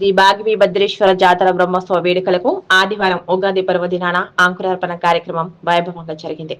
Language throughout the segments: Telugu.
శ్రీ భాగవి భద్రేశ్వర జాతర బ్రహ్మోత్సవ వేడుకలకు ఆదివారం ఉగాది పర్వదినాన అంకురార్పణ కార్యక్రమం వైభవంగా జరిగింది.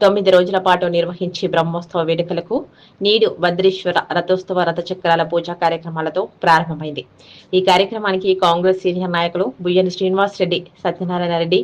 తొమ్మిది రోజుల పాటు నిర్వహించే బ్రహ్మోత్సవ వేడుకలకు నీడు భద్రేశ్వర రథోత్సవ రథచక్రాల పూజా కార్యక్రమాలతో ప్రారంభమైంది. ఈ కార్యక్రమానికి కాంగ్రెస్ సీనియర్ నాయకులు బుయ్యని శ్రీనివాస్ రెడ్డి సత్యనారాయణ రెడ్డి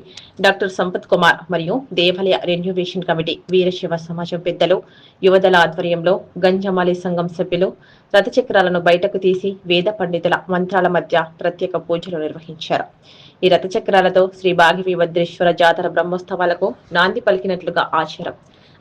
డాక్టర్ సంపత్ కుమార్ మరియు దేవాలయ రెన్యువేషన్ కమిటీ వీరశివ సమాజం పెద్దలు యువదల ఆధ్వర్యంలో గంజమాలి సంఘం సభ్యులు రథచక్రాలను బయటకు తీసి వేద పండితుల మంత్రాల మధ్య ప్రత్యేక పూజలు నిర్వహించారు. ఈ రథచక్రాలతో శ్రీ భాగివి భద్రేశ్వర జాతర బ్రహ్మోత్సవాలకు నాంది పలికినట్లుగా ఆచారం.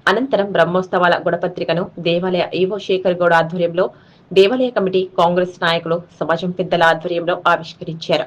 అనంతరం బ్రహ్మోత్సవాల గుణపత్రికను దేవాలయ ఈవో శేఖర్ గౌడ్ ఆధ్వర్యంలో దేవాలయ కమిటీ కాంగ్రెస్ నాయకులు సమాజం పెద్దల ఆధ్వర్యంలో ఆవిష్కరించారు.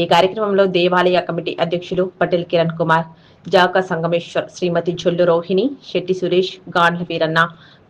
ఈ కార్యక్రమంలో దేవాలయ కమిటీ అధ్యక్షులు పటేల్ కిరణ్ కుమార్ జాకా సంగమేశ్వర్ శ్రీమతి జొల్లు రోహిణి శెట్టి సురేష్ గాండ్ల వీరన్న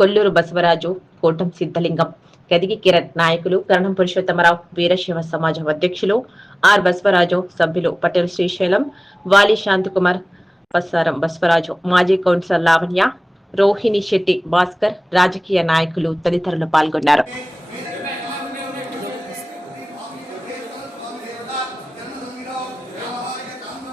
కొల్లూరు బసవరాజు కోటం సిద్ధలింగం. గదిగి కిరణ్ నాయకులు కరణం పురుషోత్తమరావు వీరశివ సమాజం అధ్యక్షులు ఆర్ బస్వరాజు సభ్యులు పటేల్ శ్రీశైలం వాలి శాంతికుమార్ పసారం బస్వరాజు మాజీ కౌన్సిలర్ లావణ్య రోహిణి శెట్టి భాస్కర్ రాజకీయ నాయకులు తదితరులు పాల్గొన్నారు.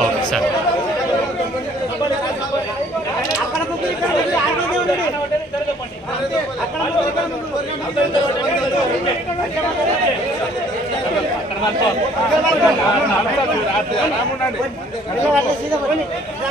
Okay sir.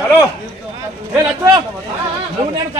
హలో. ఏ లచ్చు? నువ్వు నేను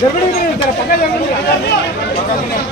జరుగుతుంది పక్క జరుగుతుంది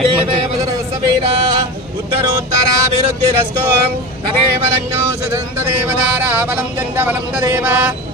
దేవేవ సరసవీర ఉత్తరోత్తరాభివృద్ధిరస్తు తదేవ లగ్నో సదం తదేవ దారాబలం జండబలం తదేవ.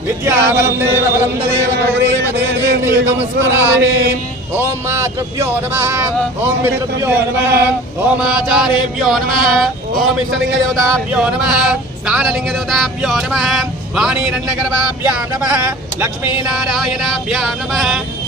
విద్యాబలం దేవ బలం తదేవ. గౌరీవ దేవేంద్రయుగం స్మరామి ఓం మాతృభ్యో నమ. ఓం పితృభ్యో నమ. ఓం ఆచార్యేభ్యో నమ. ఓం ఇష్టలింగ దేవతాభ్యో నమ. స్నానలింగ దేవతాభ్యో నమ. వాణీరండగర్భాభ్యాం నమ లక్ష్మీనారాయణాభ్యాం నమ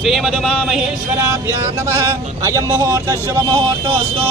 శ్రీమధుమామహేశ్వరాభ్యాం నమ అయం ముహూర్త శుభముహూర్తోస్తు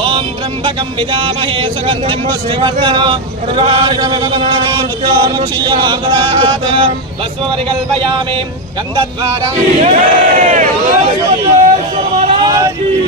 ఓం త్రంబకం విదామహే సుగంధిం పుష్టివర్ధనోక్షీయమాదరాత్వరికల్పయామి గంధద్వారా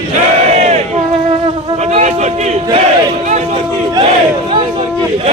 జై జై జై జై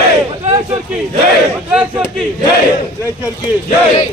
भद्रेश्वर की जय भद्रेश्वर की जय भद्रेश्वर की जय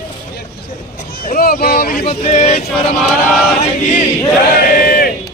बोलो बाबी भद्रेश्वर महाराज की जय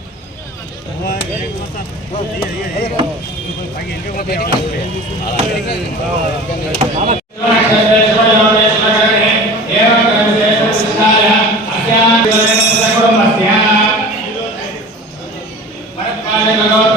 भरत काले भगवत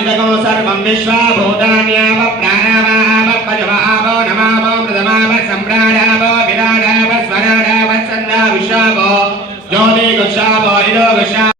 ఇదగో సర్వం విశ్వభూతాన్యావ ప్రాణావావ పజవావో నమావో మృదమావ సంప్రాడావో విరాడావ స్వరాడావ సందా విశ్వావో జ్యోతి గుషావో ఇదో గుషా లైక్